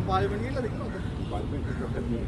ඇත්තටම පාර්ලිමේන්තු ගිහිල්ලාද කිව්වද? පාර්ලිමේන්තු එකට ගිහින්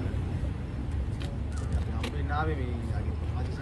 අපි හම්බෙන්න ආවේ මේ අගේ ආදි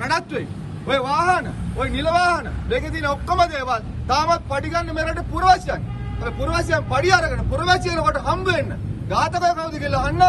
නඩත්තුයි ඔය වාහන ඔය නිල වාහන මේකේ තියෙන ඔක්කොම දේවල් තාමත් පඩි ගන්න මේ රටේ පුරවැසියන්. ඔය පුරවැසියන් පඩි අරගෙන පුරවැසියනකොට හම්බ වෙන්න ඝාතකය කවුද කියලා අහන්න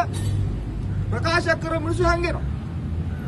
ප්‍රකාශයක් කර මිනිස්සු හංගෙනවා.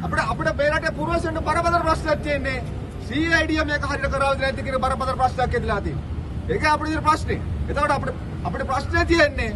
අපිට අපිට මේ රටේ පුරවැසියන්ට බරපතල ප්‍රශ්නයක් තියෙන්නේ CID මේක හරියට කරාවද නැද්ද කියන බරපතල ප්‍රශ්නයක් ඇදලා තියෙනවා. ඒක අපිට තියෙන ප්‍රශ්නේ. එතකොට අපිට අපිට ප්‍රශ්නේ තියෙන්නේ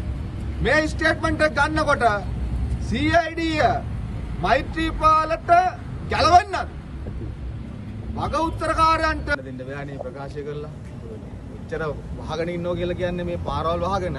මේ ස්ටේට්මන්ට් එක ගන්නකොට CID මෛත්‍රීපාලට ගැලවෙන්නද? මග උත්තරකාරයන්ට දෙන්න බෑනේ ප්‍රකාශය කරලා. එච්චර වහගෙන ඉන්නෝ කියලා කියන්නේ මේ පාරවල් වහගෙන.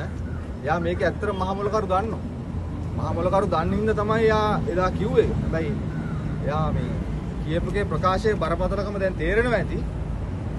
යා මේක ඇත්තට මහ මොලකරු දන්නවා. මහ මොලකරු දන්න හින්දා තමයි යා එදා කිව්වේ. හැබැයි යා මේ කියපුගේ ප්‍රකාශයේ බරපතලකම දැන් තේරෙනවා ඇති.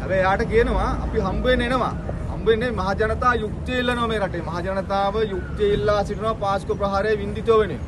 හැබැයි යාට කියනවා අපි හම්බ වෙන්න එනවා. හම්බ වෙන්නේ මහ ජනතා යුක්තිය ඉල්ලනවා මේ රටේ. මහ ජනතාව යුක්තිය ඉල්ලා සිටිනවා පාස්කු ප්‍රහාරයේ වින්දිතව වෙනුවෙන්.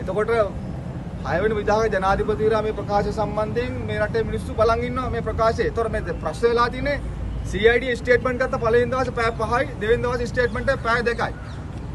එතකොට හයවෙනි විධායක ජනාධිපතිවරයා මේ ප්‍රකාශය සම්බන්ධයෙන් මේ රටේ මිනිස්සු බලන් ඉන්නවා මේ ප්‍රකාශය. ඒතොර මේ ප්‍රශ්න වෙලා තියෙන්නේ CID ස්ටේට්මන්ට් ගත්ත පළවෙනි දවසේ පැය 5යි දෙවෙනි දවසේ ස්ටේට්මන්ට් එක පැය 2යි.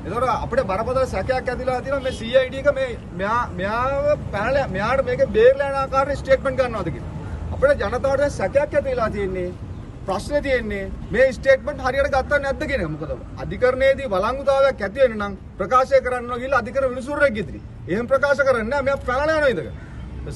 ඒතොර අපිට බරපතල සැකයක් ඇතිලා තියෙනවා මේ CID එක මේ මෙයා මෙයාව පැනලා මෙයාට මේක බේරලා යන ආකාරයේ ස්ටේට්මන්ට් ගන්නවද කියලා. අපිට ජනතාවට සැකයක් ඇතිලා තියෙන්නේ ප්‍රශ්නේ තියෙන්නේ මේ ස්ටේට්මන්ට් හරියට ගත්තා නැද්ද කියන එක. මොකද අධිකරණයේදී වළංගුතාවයක් ඇති වෙන නම් ප්‍රකාශය කරන්න ඕන කියලා අධිකරණ විනිසුරුවෙක් ඉදිරි. එහෙම ප්‍රකාශ කරන්නේ නැහැ. මෙයා පැනලා යනවා ඉඳගෙන.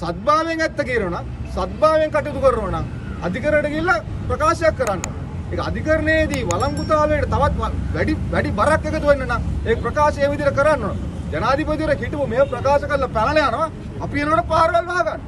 සත්භාවයෙන් ඇත්ත කියනවා නම් සත්භාවයෙන් කටයුතු කරනවා නම් අධිකරණයට ගිහිල්ලා ප්‍රකාශයක් කරන්න ඕන. ඒක අධිකරණයේදී වළංගුතාවයට තවත් වැඩි වැඩි බරක් එකතු වෙන්න නම් ඒ ප්‍රකාශය ඒ විදිහට කරන්න ඕන. ජනාධිපතිවරයා හිටපු මේ ප්‍රකාශ කරලා පැනලා යනවා. අපි එනකොට පාරවල් වහගන්න.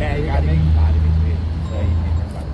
නෑ ඒක අනේ පාර්ලිමේන්තුවේ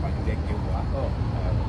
පණිවිඩයක් කිව්වා.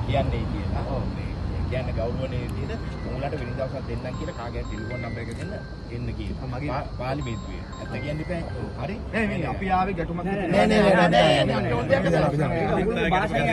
කියන්නේ කියලා. මේ කියන්නේ ගෞරවනීය විදිහට උඹලට වෙන දවසක් දෙන්නම් කියලා කාගේ ටෙලිෆෝන් නම්බර් එක දෙන්න එන්න කියලා. මගේ- පා- පාර්ලිමේන්තුවේ. ඇත්ත කියන්න එපා. හරි? නෑ නෑ අපි ආවේ ගැටුමක් නෑ නෑ නෑ නෑ නෑ ඕන දෙයක් කරන්න.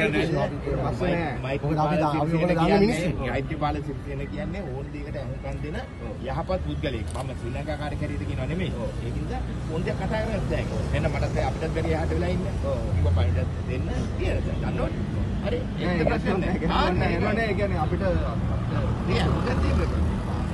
මෛත්‍රීපාල සිරිසේන කියන්නේ ඕන දෙයකට අහුම්කම් දෙන යහපත් පුද්ගලයෙක්. මම ශ්‍රී ලංකා කාර්යකාරීද කියනවා නෙමෙයි. ඒකින්ද ඕන දෙයක් කතා කරන්න දැන්. එන්න මටත් අපිටත් බැරි යහට වෙලා ඉන්න. කිව්ව පයින්ට දෙන්න කියලා දන්නවද? හරි. ඒක ප්‍රශ්න නෑ. ආ නෑ කියන්නේ අපිට.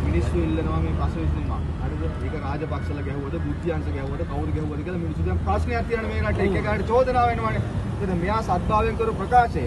මිනිස්සු ඉල්ලනවා මේ පසු විසඳුම. හරිද? ඒක රාජපක්ෂල ගැහුවද, බුද්ධියංශ ගැහුවද, කවුරු ගැහුවද කියලා මිනිස්සු දැන් ප්‍රශ්නයක් තියෙනවා මේ රටේ. එක එකාට චෝදනා වෙනවානේ. ඒකද මෙයා සත්භාවයෙන් කරපු ප්‍රකාශය.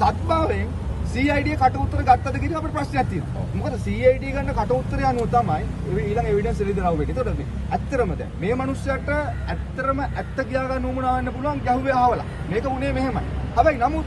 සත්භාවයෙන් CID කට උත්තර ගත්තද කියන අපේ ප්‍රශ්නයක් තියෙනවා. මොකද CID ගන්න කට උත්තරය අනුව තමයි ඊළඟ එවිඩන්ස් එළිදරව් වෙන්නේ. ඒතකොට මේ ඇත්තටම දැන් මේ මිනිස්සයාට ඇත්තටම ඇත්ත කියා ගන්න උවමනා වෙන්න පුළුවන් ගැහුවේ අහවලා. මේක උනේ මෙහෙමයි. හැබැයි නමුත්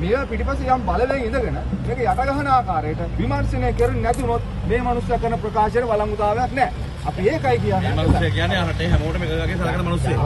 මේවා පිටිපස්සේ යම් බලවේග ඉඳගෙන මේක යට ගහන ආකාරයට විමර්ශනය කරන්නේ නැති වුණොත් මේ මිනිස්සයා කරන ප්‍රකාශයට වළංගුතාවයක් නැහැ. අපි ඒකයි කියන්නේ. මනුස්සය කියන්නේ රටේ හැමෝටම එක වගේ සලකන මනුස්සයෙක්.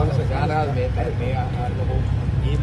මේ මේ ආරම්භ මේ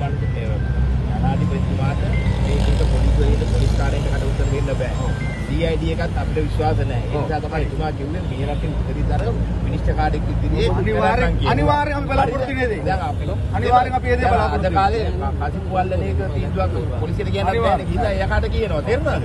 මන්ට ජනාධිපතිතුමාට මේකට පොලිසියට පොලිස් කාර්යයට කට උත්තර දෙන්න බෑ. DID එකත් අපිට විශ්වාස නැහැ. ඒ නිසා තමයි එතුමා කිව්වේ මේ රටේ උත්තරීතර විනිශ්චයකාරයෙක් ඉදිරියේ අනිවාර්යෙන් අනිවාර්යෙන් බලාපොරොත්තු වෙන්නේ දැන් අපි අනිවාර්යෙන් අපි ඒ දේ බලාපොරොත්තු අද කාලේ කසිප්පු වල්ලනේක තීන්දුවක් පොලිසියට කියන්නත් බෑනේ ගිහිල්ලා එයාට කියනවා තේරුණාද?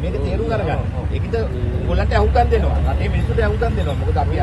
මේක තේරුම් අරගන්න. ඒකිට උගලන්ට අහුම්කම් දෙනවා. රටේ මිනිස්සුන්ට අහුම්කම් දෙනවා. මොකද අපි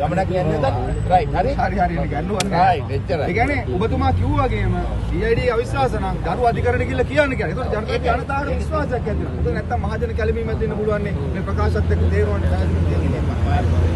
ගමනක් යන්නේ නැත්නම් රයිට් හරි හරි හරි ගැන්නුවක් Right, එච්චරයි. ඒ කියන්නේ ඔබතුමා කිව්වා වගේම DID අවිශ්වාස නම් දරුව අධිකරණ ගිහිල්ලා කියන්න කියලා. ඒකට ජනතාව ජනතාවට විශ්වාසයක් ඇති වෙනවා. මොකද නැත්තම් මහජන කැළඹීමක් දෙන්න පුළුවන්. මේ ප්‍රකාශත් එක්ක තේරෙන්නේ නැහැ.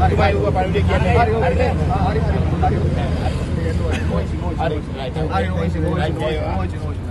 හරි බයි ඌව පණිවිඩය කියන්නේ හරි හරි? හරි හරි හරි. හරි right. හරි ඕයිසි ඕයිසි Right, ඕයිසි ඕයිසි.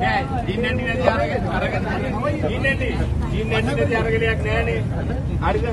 කො ජින්නන්ඩි තියනේ කො ජින්නන්ඩි ආ ජින්නන්ඩි එන්නකෝ නෑ ජින්නන්ඩි නැති අරගෙන අරගෙන ජින්නන්ඩි ජින්නන්ඩි නැති අරගෙනයක් නෑනේ හරිද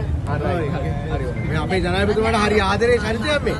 හරි මේ අපේ ජනාධිපතිතුමාට හරි ආදරේ චරිතයක් මේ.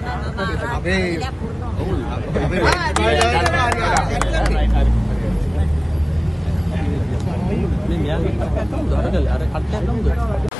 අපේ අපේ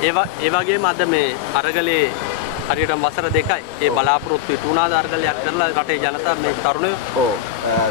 ඒ ව- ඒ වගේම අද මේ අරගලේ හරියට වසර දෙකයි ඒ බලාපොරොත්තු ඉටුණාද අරගලයක් කරලා රටේ ජනතාව මේ තරුණයෝ ඔව්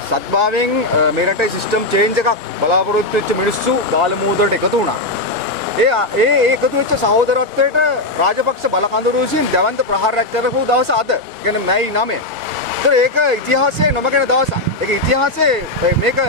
සත්භාවයෙන් මේ රටේ සිස්ටම් චේන්ජ් එකක් බලාපොරොත්තු වෙච්ච මිනිස්සු දාල මූදලට එකතු වුණා. ඒ ඒ ඒකතු වෙච්ච සහෝදරත්වයට රාජපක්ෂ බලකඳුරු විසින් දැවන්ත ප්‍රහාරයක් කරපු දවස අද. කියන්නේ මැයි 9. ඒතර ඒක ඉතිහාසයේ නොමගන දවසක්. ඒක ඉතිහාසයේ මේක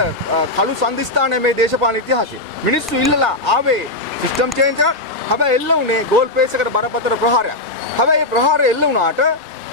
කළු සංදිස්ථානයේ මේ දේශපාලන ඉතිහාසයේ. මිනිස්සු ඉල්ලලා ආවේ සිස්ටම් චේන්ජ් එකක්. හැබැයි එල්ල වුණේ ගෝල් පේස් එකට බරපතල ප්‍රහාරයක්. හැබැයි මේ ප්‍රහාරය එල්ල වුණාට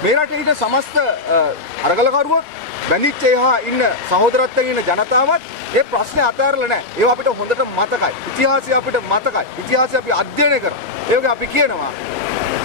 මේ රටේ ඉන්න සමස්ත අ, අරගලකරුවෝ බැඳිච්ච එහා ඉන්න සහෝදරත්වයෙන් ඉන්න ජනතාවත් ඒ ප්‍රශ්නේ අතහැරලා නැහැ. ඒව අපිට හොඳට මතකයි. ඉතිහාසය අපිට මතකයි. ඉතිහාසය අපි අධ්‍යයනය කරා. ඒ වගේ අපි කියනවා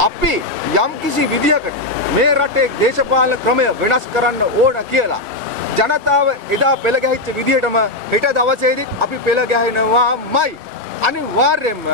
අපි යම් කිසි විදිහකට මේ රටේ දේශපාලන ක්‍රමය වෙනස් කරන්න ඕන කියලා ජනතාව එදා පෙළ ගැහිච්ච විදිහටම හෙට දවසේදීත් අපි පෙළ ගැහෙනවාමයි. අනිවාර්යයෙන්ම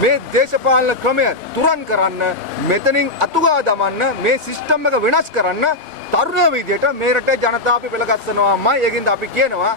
මේ දේශපාලන ක්‍රමය තුරන් කරන්න මෙතනින් අතුගා දමන්න මේ සිස්ටම් එක වෙනස් කරන්න තරුණ විදියට මේ රටේ ජනතාව අපි පෙළගස්සනවාමයි. ඒකින්ද අපි කියනවා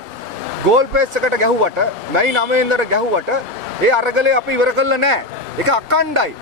ගෝල් පේස් එකට ගැහුවට මැයි 9 ඉඳලා ගැහුවට ඒ අරගලේ අපි ඉවර කළා නෑ. ඒක අකණ්ඩයි.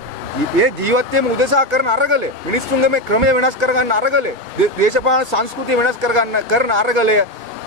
මේ ජීවිතයේම උදෙසා කරන අරගලය මිනිස්සුන්ගේ මේ ක්‍රමය වෙනස් කරගන්න අරගලය දේ- දේශපාලන සංස්කෘතිය වෙනස් කරගන්න කරන අරගලය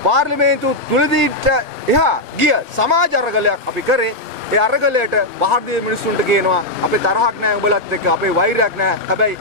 පාර්ලිමේන්තු තුලදීට එහා ගිය සමාජ අරගලයක් අපි කරේ ඒ අරගලයට බහර්දී මිනිස්සුන්ට කියනවා අපේ තරහක් නැහැ උඹලත් එක්ක අපේ වෛරයක් නැහැ හැබැයි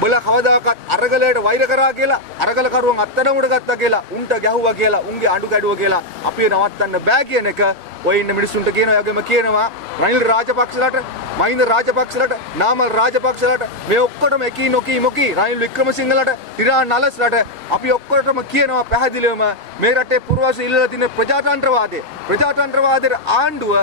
බල කවදාකත් අරගලයට වෛර කරා කියලා අරගල කරුවන් අත්අඩංගුවට ගත්තා කියලා උන්ට ගැහුවා කියලා උන්ගේ අඬු ගැඩුවා කියලා අපි නවත්තන්න බෑ කියන එක ඔය ඉන්න මිනිස්සුන්ට කියනවා. යගෙම කියනවා රනිල් රාජපක්ෂලාට මහින්ද රාජපක්ෂලට නාමල් රාජපක්ෂලට මේ ඔක්කොටම එකී නොකී මොකී රනිල් වික්‍රමසිංහලට ඉරාන් නලස්ලට අපි ඔක්කොටම කියනවා පැහැදිලිවම මේ රටේ පුරවැසි ඉල්ලලා තියෙන ප්‍රජාතන්ත්‍රවාදය ප්‍රජාතන්ත්‍රවාදයට ආණ්ඩුව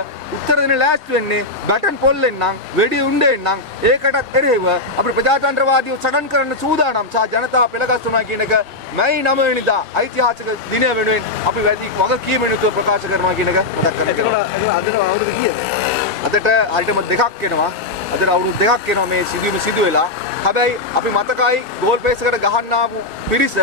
උත්තර දෙන ලෑස්ති වෙන්නේ බැටන් පොල්ලෙන් නම් වෙඩි උණ්ඩෙන් නම් ඒකටත් එරෙහිව අපි ප්‍රජාතන්ත්‍රවාදීව සටන් කරන්න සූදානම් සහ ජනතාව පෙළගස්සනවා කියන එක මැයි 9 වෙනිදා ඓතිහාසික දිනය වෙනුවෙන් අපි වැඩි වගකීමෙන් යුතුව ප්‍රකාශ කරනවා කියන එක මතක් කරගන්න. එතකොට අදට අවුරුදු කීයද? අදට හරියටම දෙකක් එනවා. අදට අවුරුදු දෙකක් එනවා මේ සිදුවීම සිදු වෙලා. හැබැයි අපි මතකයි ගෝල් පේස් එකට ගහන්න ආපු පිරිස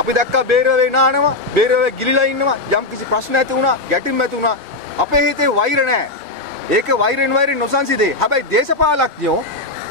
අපි දැක්කා බේරවේ නානවා, බේරවේ ගිලිලා ඉන්නවා. යම් කිසි ප්‍රශ්න ඇති වුණා, ගැටීම් ඇති වුණා. අපේ හිතේ වෛර නැහැ. ඒක වෛරෙන් වෛරෙන් නොසන්සිදේ. හැබැයි දේශපාලඥයෝ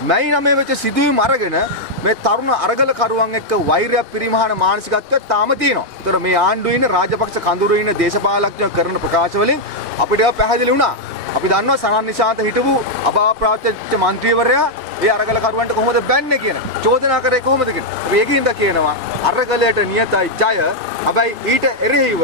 මැයි නමේ වෙච්ච සිදුවීම් අරගෙන මේ තරුණ අරගල කරුවන් එක්ක වෛරයක් පිරිමහන මානසිකත්වයක් තාම තියෙනවා. ඒතර මේ ආණ්ඩුවේ ඉන්න රාජපක්ෂ කඳුරු ඉන්න දේශපාලඥයෝ කරන ප්‍රකාශ වලින් අපිට ඒවා පැහැදිලි වුණා. අපි දන්නවා සනන් නිශාන්ත හිටපු අභාප්‍රාප්ත මන්ත්‍රීවරයා ඒ අරගල කරුවන්ට කොහොමද බැන්නේ කියන චෝදනා කරේ කොහොමද කියන. ඒකින්ද කියනවා අරගලයට නියතයි ජය. හැබැයි ඊට එරෙහිව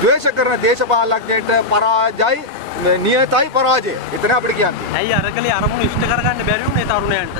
ද්වේෂ කරන දේශපාලඥයට පරාජය නියතයි පරාජය. එතන අපිට කියන්නේ. ඇයි අරගලේ අරමුණු ඉෂ්ට කරගන්න බැරි වුණේ තරුණයන්ට?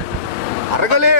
අරගලය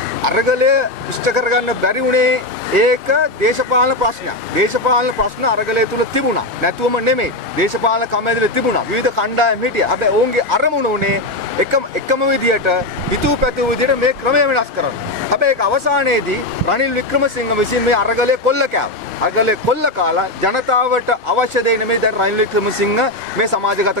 අරගලය ඉෂ්ට කරගන්න බැරි වුණේ ඒක දේශපාලන ප්‍රශ්නයක්. දේශපාලන ප්‍රශ්න අරගලය තුල තිබුණා. නැතුවම නෙමෙයි. දේශපාලන කමැදිලි තිබුණා. විවිධ කණ්ඩායම් හිටියා. හැබැයි ඔවුන්ගේ අරමුණ උනේ එකම එකම විදියට හිතුව පැතුව විදියට මේ ක්‍රමය වෙනස් කරන්න. හැබැයි ඒක අවසානයේදී රනිල් වික්‍රමසිංහ විසින් මේ අරගලය කොල්ල කෑවා. අරගලය කොල්ල කාලා ජනතාවට අවශ්‍ය දේ නෙමෙයි දැන් රනිල් වික්‍රමසිංහ මේ සමාජගත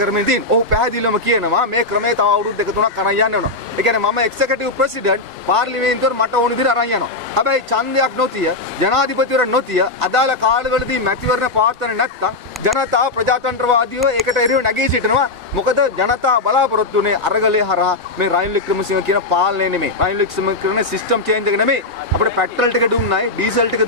කරමින් තියෙන. ඔහු පැහැදිලිවම කියනවා මේ ක්‍රමය තව අවුරුදු දෙක තුනක් අරන් යන්න වෙනවා. ඒ කියන්නේ මම එක්සිකියුටිව් ප්‍රෙසිඩන්ට් පාර්ලිමේන්තුවට මට ඕන විදිහට අරන් යනවා. හැබැයි ඡන්දයක් නොතිය ජනාධිපතිවර නොතිය අදාළ කාලවලදී මැතිවරණ පවත්වන්නේ නැත්නම් ජනතාව ප්‍රජාතන්ත්‍රවාදීව ඒකට එරෙහිව නැගී සිටිනවා. මොකද ජනතාව බලාපොරොත්තු වෙන්නේ අරගලය හරහා මේ රනිල් වික්‍රමසිංහ කියන පාලනය නෙමෙයි. රනිල් වික්‍රමසිංහ කියන සිස්ටම් චේන්ජ් එක නෙමෙයි. අපිට පෙට්‍රල් ටික දුන්නයි, ඩීසල් ටික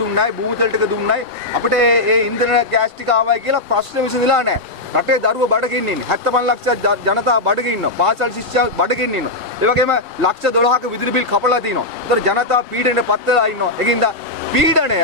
දුන්නයි, බූතල් ටික දුන්නයි. අපිට ඒ ඉන්ධන ගෑස් ටික ආවයි කියලා ප්‍රශ්න විසඳලා නැහැ. රටේ දරුවෝ බඩගින්න ඉන්නේ 75 ලක්ෂ ජ- ජනතාව බඩගින්න ඉන්නවා. පාසල් ශිෂ්‍යයෝ බඩගින්න ඉන්නවා. ඒ වගේම ලක්ෂ 12ක විදුලි බිල් කපලා තිනවා. ඒතර ජනතාව පීඩනයට පත් වෙලා ඉන්නවා. ඒකින්ද පීඩනය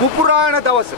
පුපුරායන දවස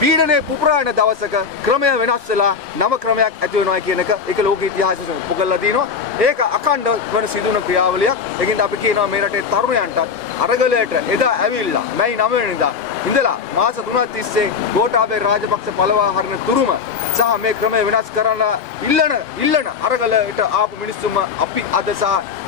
පීඩනය පුපුරායන දවසක ක්‍රමය වෙනස් වෙලා නව ක්‍රමයක් ඇති වෙනවා කියන එක ඒක ලෝක ඉතිහාසයේ ඔප්පු කරලා තිනවා. ඒක අඛණ්ඩ වන සිදුවන ක්‍රියාවලියක්. ඒකින්ද අපි කියනවා මේ රටේ තරුණයන්ටත් අරගලයට එදා ඇවිල්ලා මැයි 9 වෙනිදා ඉඳලා මාස 3ක් තිස්සේ ගෝඨාභය රාජපක්ෂ පළවා හරින තුරුම සහ මේ ක්‍රමය වෙනස් කරන්න ඉල්ලන ඉල්ලන අරගලයට ආපු මිනිස්සුම අපි අද සහ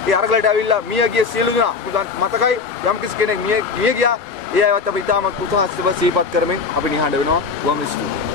ඒ අරගලයට ඇවිල්ලා මිය ගිය සියලු දෙනා පුතන් මතකයි යම් කිසි කෙනෙක් මිය මිය ගියා ඒ අයවත් අපි ඉතාම කුසහස්තව සිහිපත් කරමින් අපි නිහඬ වෙනවා. ගොම් ස්තුතියි